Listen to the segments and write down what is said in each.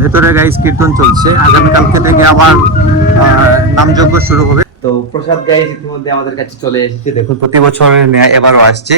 ভেতরে গাইস কীর্তন চলছে। আগামীকালকে থেকে আবার নামযজ্ঞ শুরু হবে। তো প্রসাদ গাইস ইতিমধ্যে আমাদের কাছে চলে এসেছে। দেখুন, প্রতি ন্যায় এবারও আসছে।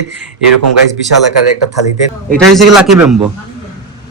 এরকম গাইস বিশাল আকারের একটা থালিতে। এটা হচ্ছে লাকি বেম্বো?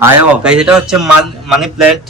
আয়ো গাইস এটা হচ্ছে মানি প্লেট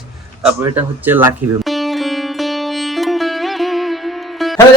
তারপর এটা হচ্ছে lucky bamboo.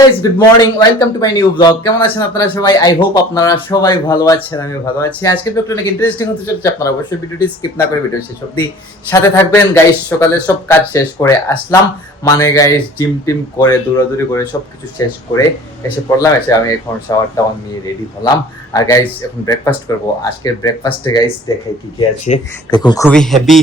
Guys good morning welcome to my new blog কেমন আছেন আপনারা সবাই? আই হোপ আপনারা সবাই ভালো আছেন আমি ভালো আছি। আজকে ব্লগটা অনেক ইন্টারেস্টিং হতে চলেছে। আপনারা অবশ্যই ভিডিওটি স্কিপ না করে ভিডিও শেষ অবধি সাথে থাকবেন। গাইস সকালে সব কাজ শেষ করে আসলাম। মানে গাইস জিম টিম করে, দৌড়াদৌড়ি করে সব কিছু শেষ করে এসে পড়লাম, এসে আমি এখন শাওয়ার টাওয়ার নিয়ে রেডি হলাম। আর গাইস এখন ব্রেকফাস্ট করব। আজকের ব্রেকফাস্টে গাইস দেখাই কি কি আছে। দেখুন, খুবই হেভি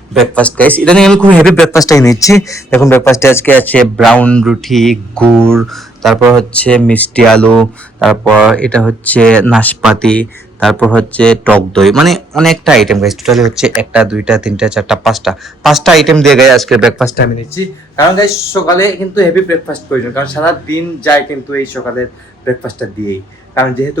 ব্রেকফাস্ট গাইস ইদানিং আমি খুব হেভি ব্রেকফাস্টটাই নিচ্ছি। দেখুন ব্রেকফাস্টে আজকে আছে ব্রাউন রুটি, গুড়, তারপর হচ্ছে মিষ্টি আলু, তারপর এটা হচ্ছে নাশপাতি তারপর হচ্ছে টক দই মানে অনেকটা আইটেম গাইস টোটালি হচ্ছে একটা, দুইটা, তিনটা, চারটা, পাঁচটা। পাঁচটা আইটেম দিয়ে গাই আজকে ব্রেকফাস্ট আমি নিচ্ছি। কারণ গাইস সকালে কিন্তু হেভি ব্রেকফাস্ট প্রয়োজন, কারণ সারা দিন যায় কিন্তু এই সকালের ব্রেকফাস্টটা দিয়েই। কারণ যেহেতু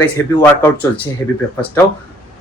গাইস হেভি ওয়ার্কআউট চলছে হেভি ব্রেকফাস্টটাও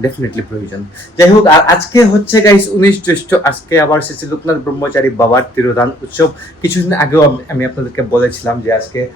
ডেফিনেটলি প্রয়োজন। যাই হোক, আর আজকে হচ্ছে গাইস উনিশ জ্যৈষ্ঠ, আজকে আবার এসেছে লোকনাথ ব্রহ্মচারী বাবার তিরোধান উৎসব। কিছুদিন আগেও আমি- আপনাদেরকে বলেছিলাম যে আজকে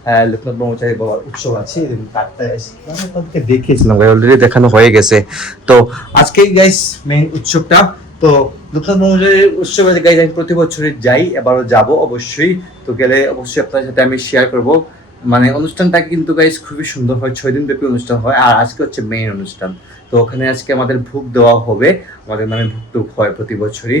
লোকনাথ ব্রহ্মচারী বাবার উৎসব আছে আপনাদেরকে দেখিয়েছিলাম অলরেডি দেখানো হয়ে গেছে। তো আজকেই গাইস মেইন উৎসবটা। তো লোকনাথ ব্রহ্মচারী উৎসবে গাইস আমি প্রতি বছরই যাই, এবারও যাব অবশ্যই। তো গেলে অবশ্যই আপনাদের সাথে আমি শেয়ার করব। মানে অনুষ্ঠানটা কিন্তু গাইস খুবই সুন্দর হয়, ছয় দিন ব্যাপী অনুষ্ঠান হয়, আর আজকে হচ্ছে মেইন অনুষ্ঠান। তো ওখানে আজকে আমাদের ভোগ দেওয়া হবে। আমাদের নামে ভুক্তুক হয় প্রতি বছরই।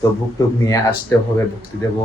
তো ভুক্তুক নিয়ে আসতে হবে, ভক্তি দেব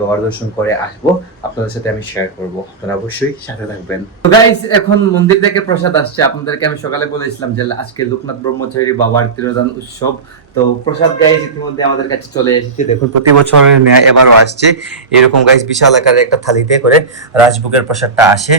বাবার দর্শন করে আসব। আপনাদের সাথে আমি শেয়ার করব। আপনারা অবশ্যই সাথে থাকবেন। তো গাইস এখন মন্দির থেকে প্রসাদ আসছে। আপনাদেরকে আমি সকালে বলেছিলাম যে আজকে লোকনাথ ব্রহ্মচারী বাবার তিরোধান উৎসব। তো প্রসাদ গাইস ইতিমধ্যে আমাদের কাছে চলে এসেছে। দেখুন, প্রতি বছরের ন্যায় এবারও আসছে। এরকম গাইস বিশাল আকারের একটা থালিতে করে রাজভোগের প্রসাদটা আসে।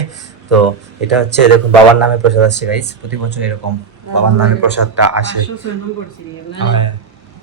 তো এটা হচ্ছে, দেখুন, বাবার নামে প্রসাদ আসছে গাইস প্রতি বছর এরকম। বাবার নামে প্রসাদটা আসে।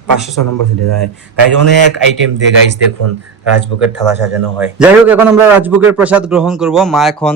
পাঁচশো ছয় নম্বর সিটে যায়। গাইজ অনেক আইটেম দিয়ে গাইজ দেখুন রাজভোগের থালা সাজানো হয়। যাই হোক এখন আমরা রাজভোগের প্রসাদ গ্রহণ করব। মা এখন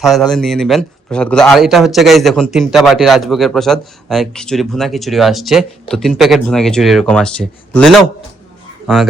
থালে থালে নিয়ে নেবেন প্রসাদগুলো। আর এটা হচ্ছে গাইজ দেখুন তিনটা বাটি রাজভোগের প্রসাদ আহ, খিচুড়ি ভুনা খিচুড়ি আসছে। তো তিন প্যাকেট ভুনা খিচুড়ি এরকম আসছে। লিলাও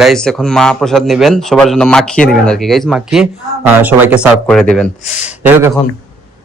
গাইজ এখন মা প্রসাদ নেবেন। সবার জন্য মাখিয়ে নেবেন আর কি। গাইজ মাখিয়ে সবাইকে সার্ভ করে দেবেন। যাই হোক এখন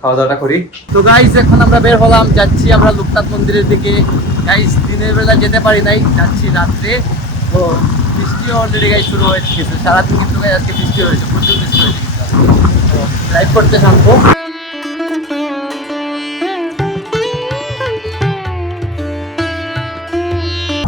খাওয়া দাওয়াটা করি। তো গাইস এখন আমরা বের হলাম যাচ্ছি আমরা লোকনাথ মন্দিরের দিকে। গাইস দিনের বেলা যেতে পারি নাই যাচ্ছি রাত্রে। তো বৃষ্টি অলরেডি গাইস শুরু হয়ে গেছে। সারাদিন কিন্তু আজকে বৃষ্টি হয়েছে প্রচুর বৃষ্টি হয়েছে। তো ড্রাইভ করতে থাকব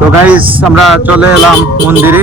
তো গাইস আমরা চলে এলাম মন্দিরে।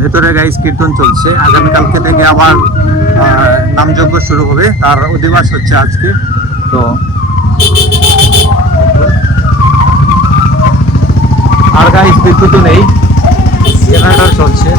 ভেতরে গাইস কীর্তন চলছে। আগামীকালকে থেকে আবার নামযজ্ঞ শুরু হবে তার অধিবাস হচ্ছে আজকে। তো আর গাড়ি বিদ্যুৎ নেই। জেনারেটর চলছে।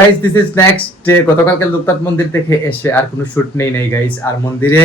গাইস দিস ইজ নেক্সট গতকালকে লোকনাথ মন্দির থেকে এসে আর কোনো শ্যুট নেই নাই গাইস আর মন্দিরে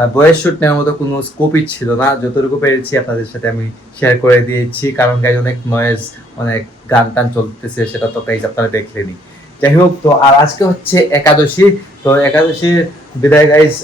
আহ, শ্যুট নেওয়ার মতো কোনো স্কোপই ছিল না। যতটুকু পেরেছি আপনাদের সাথে আমি শেয়ার করে দিয়েছি। কারণ গাইজ অনেক নয়েজ অনেক গান টান চলতেছে সেটা তো গাইজ আপনারা দেখলেনি যাই হোক তো আর আজকে হচ্ছে একাদশী। তো একাদশীর বিদায় গাইজ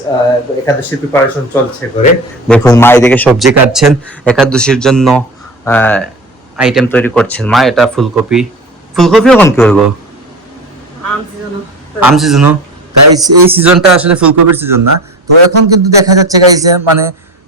একাদশীর প্রিপারেশন চলছে করে দেখুন মা এদিকে সবজি কাটছেন। একাদশীর জন্য আইটেম তৈরি করছেন মা। এটা ফুলকপি। ফুলকপি এখন কি হইব? আম সিজন গাইস এই সিজনটা আসলে ফুলকপির সিজন না। তো এখন কিন্তু দেখা যাচ্ছে গাইস মানে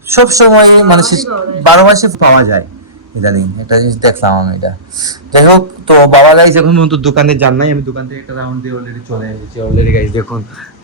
সব সময় মানে বারো মাসে পাওয়া যায়। ইদানিং একটা জিনিস দেখলাম আমি এটা। যাই হোক তো বাবা এখন পর্যন্ত দোকানে যান নাই। আমি দোকান থেকে একটা রাউন্ড দিয়ে অলরেডি চলে এসেছি। অলরেডি দেখুন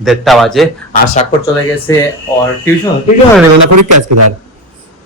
দেড়টা বাজে। আর স্বাক্ষর চলে গেছে ওর টিউশন টিউশন হয়ে পরীক্ষা আজকে তার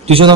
টিউশন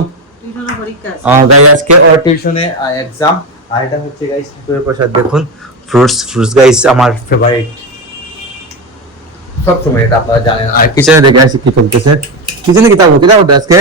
গাইস আজকে ওর টিউশনে এক্সাম আর এটা হচ্ছে ঠাকুরের প্রসাদ? দেখুন ফ্রুটস ফ্রুটস গাইস আমার ফেভারিট সব সময় এটা আপনারা জানেন। আর কিচেনে দেখে আসি কি চলতেছে। কিচেনে কি থাকব? কি থাকব আজকে?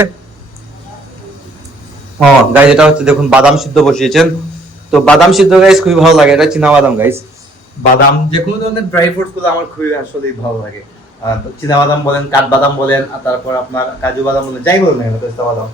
ও গাইস এটা হচ্ছে দেখুন, বাদাম সিদ্ধ বসিয়েছেন। তো বাদাম সিদ্ধ গাইস খুবই ভালো লাগে। এটা চীনা বাদাম গাইস বাদাম, যে কোনো ধরনের ড্রাই ফ্রুটসগুলো আমার খুবই আসলেই ভালো লাগে। চীনা বাদাম বলেন কাঠবাদাম বলেন, আর তারপর আপনার কাজু বাদাম বলেন, যাই বলেন না বাদাম।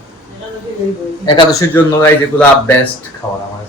একাদশীর জন্য গাইজ এগুলা বেস্ট খাবার আমার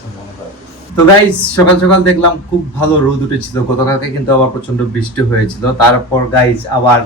তো গাইজ সকাল সকাল দেখলাম খুব ভালো রোদ উঠেছিল। গতকালকে কিন্তু আবার প্রচণ্ড বৃষ্টি হয়েছিল। তারপর গাইজ আবার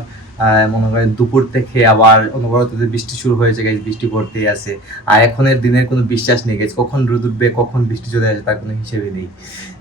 আহ, মনে করেন দুপুর থেকে আবার অনবরত বৃষ্টি শুরু হয়েছে গাইজ বৃষ্টি পড়তেই আছে। আর এখনের দিনের কোনো বিশ্বাস নেই গাইজ কখন রোদ উঠবে কখন বৃষ্টি চলে আসে তার কোনো হিসেবে নেই।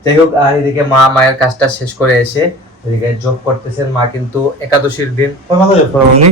যাই হোক আর এদিকে মা মায়ের কাজটা শেষ করে এসে এদিকে জব করতেছেন। মা কিন্তু একাদশীর দিন। ভালো জব করেন উনি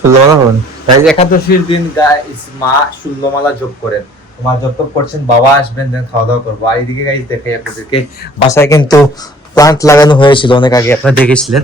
ষোলমালা হবেন একাদশীর দিন গাইজ মা ষোলমালা জপ করেন। মা টপ করছেন বাবা আসবেন দেন খাওয়া দাওয়া করব। আর এদিকে গাইস দেখাই আপনাদেরকে বাসায় কিন্তু প্লান্ট লাগানো হয়েছিল অনেক আগে আপনারা দেখেছিলেন।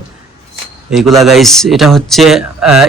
এইগুলা গাইস এটা হচ্ছে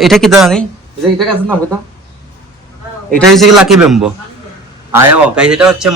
এটা কি দাঁড়ানি এটা এটা কাছে না কোথা এটা হচ্ছে লাকি বেম্বো। আয় গাইস এটা হচ্ছে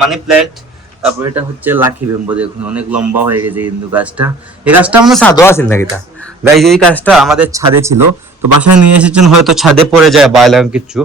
মানি প্ল্যান্ট তারপর এটা হচ্ছে লাকি বেম্বো দেখুন অনেক লম্বা হয়ে গেছে কিন্তু গাছটা। এই গাছটা আমাদের সাদও আছে নাকি তা? গাইজ এই গাছটা আমাদের ছাদে ছিল তো বাসায় নিয়ে এসেছেন হয়তো ছাদে পড়ে যায় বা এরকম কিছু।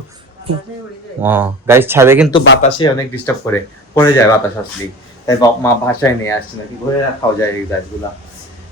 ও গাইজ ছাদে কিন্তু বাতাসে অনেক ডিস্টার্ব করে। পড়ে যায় বাতাস আসলেই। তাই মা বাসায় নিয়ে আসছে নাকি? ঘরে রাখাও যায় এই গাছগুলা।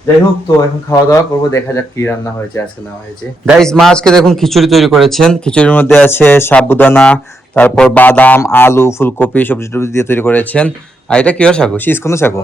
যাই হোক তো এখন খাওয়া দাওয়া করব দেখা যাক কি রান্না হয়েছে আজকে না হয়েছে। গাইজ মা আজকে দেখুন খিচুড়ি তৈরি করেছেন। খিচুড়ির মধ্যে আছে সাবুদানা তারপর বাদাম আলু ফুলকপি সবজি টবজি দিয়ে তৈরি করেছেন। আর এটা কি হয় শাকু? ইস্কনের শাকু।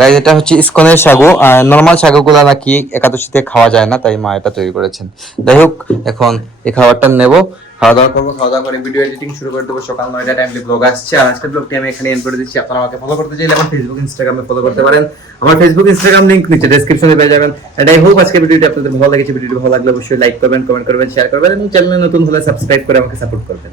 গাইজ এটা হচ্ছে ইস্কনের শাগু নর্মাল শাগুগুলা নাকি একাদশীতে খাওয়া যায় না তাই মা এটা তৈরি করেছেন। যাই হোক এখন এই খাবারটা নেব। খাওয়া দাওয়া করব, খাওয়া দাওয়া করে ভিডিও এডিটিং শুরু করে দেবো। সকাল নয়টা টাইমলি ব্লগ আসছে। আর আজকের ব্লগটি আমি এখানে করে দিচ্ছি। আপনারা আমাকে ফলো করতে চাইলে আমার ফেসবুক ইনস্টাগ্রামে ফলো করতে পারেন। আমার ফেসবুক ইনস্টাগ্রাম লিঙ্ক নিচে ডেসক্রিপশনে পেয়ে যাবেন। এন্ড আই হোপ আজকে ভিডিওটি আপনাদের ভালো লেগেছে। ভিডিওটি ভালো লাগলে অবশ্যই লাইক করবেন কমেন্ট করবেন শেয়ার করবেন এবং চ্যানেলে নতুন হলে সাবস্ক্রাইব করে আমাকে সাপোর্ট করবেন।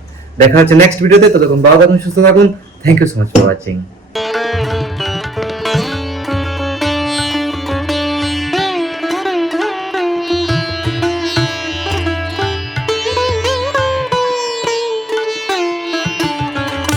দেখা হচ্ছে নেক্সট ভিডিওতে ততক্ষণ ভালো থাকুন, সুস্থ থাকুন। Thank you so much for watching